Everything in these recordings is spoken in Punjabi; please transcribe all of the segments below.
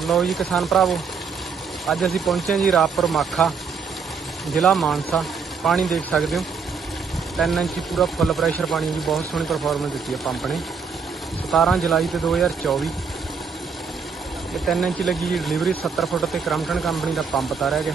ਲੋ ਜੀ ਕਿਸਾਨ ਭਰਾਵੋ, ਅੱਜ ਅਸੀਂ ਪਹੁੰਚੇ ਜੀ ਰਾਪੁਰ ਮਾਖਾ, ਜ਼ਿਲ੍ਹਾ ਮਾਨਸਾ। ਪਾਣੀ ਦੇਖ ਸਕਦੇ ਹੋ। 3 ਇੰਚੀ ਪੂਰਾ ਫੁੱਲ ਪ੍ਰੈਸ਼ਰ ਪਾਣੀ ਦੀ ਬਹੁਤ ਸੋਹਣੀ ਪਰਫਾਰਮੈਂਸ ਦਿੱਤੀ ਹੈ ਪੰਪ ਨੇ। 17 ਜੁਲਾਈ ਤੇ 2024 ਇਹ 3 ਇੰਚੀ ਲੱਗੀ ਜੀ ਡਿਲੀਵਰੀ 70 ਫੁੱਟ ਤੇ ਕ੍ਰਮਟਨ ਕੰਪਨੀ ਦਾ ਪੰਪ ਤਾਰਿਆ ਗਿਆ।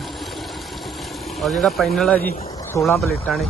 ਔਰ ਜਿਹੜਾ ਪੈਨਲ ਹੈ ਜੀ 16 ਪਲੇਟਾਂ ਨੇ।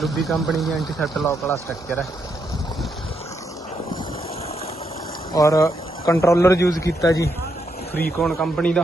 ਲੁੱਬੀ ਕੰਪਨੀ ਦੀ ਐਂਟੀਸੈਪਟ ਲੌਕ ਵਾਲਾ ਸਟਰਕਚਰ ਹੈ। ਔਰ ਕੰਟਰੋਲਰ ਯੂਜ਼ ਕੀਤਾ ਜੀ। ਫਰੀਕੋਨ ਕੰਪਨੀ ਦਾ।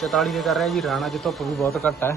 44 ਦੇ ਕਰ ਰਿਹਾ ਜੀ, ਰਾਣਾ ਚ ਧੁੱਪ ਵੀ ਬਹੁਤ ਘੱਟ ਹੈ।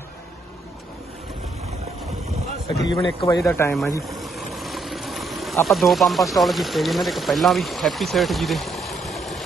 ਤਕਰੀਬਨ 1 ਵਜੇ ਦਾ ਟਾਈਮ ਹੈ ਜੀ। ਆਪਾਂ ਦੋ ਪੰਪ ਇੰਸਟਾਲ ਕੀਤੇ ਜੀ ਇਹਨਾਂ ਦੇ, ਇੱਕ ਪਹਿਲਾਂ ਵੀ ਹੈਪੀ ਸੇਠ ਜੀ ਦੇ,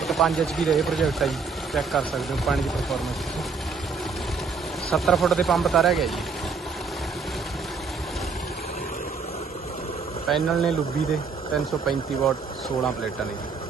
ਇੱਕ 5 ਐਚਪੀ ਦਾ ਇਹ ਪ੍ਰੋਜੈਕਟ ਹੈ ਜੀ। ਚੈੱਕ ਕਰ ਸਕਦੇ ਹੋ, ਪਾਣੀ ਦੀ ਪਰਫਾਰਮੈਂਸ 70 ਫੁੱਟ ਦੇ ਪੰਪ ਤਾਰਿਆ ਗਿਆ ਜੀ। ਪੈਨਲ ਨੇ ਲੁੱਬੀ ਦੇ। 335 ਵਾਟ 16 ਪਲੇਟਾਂ ਨੇ ਜੀ।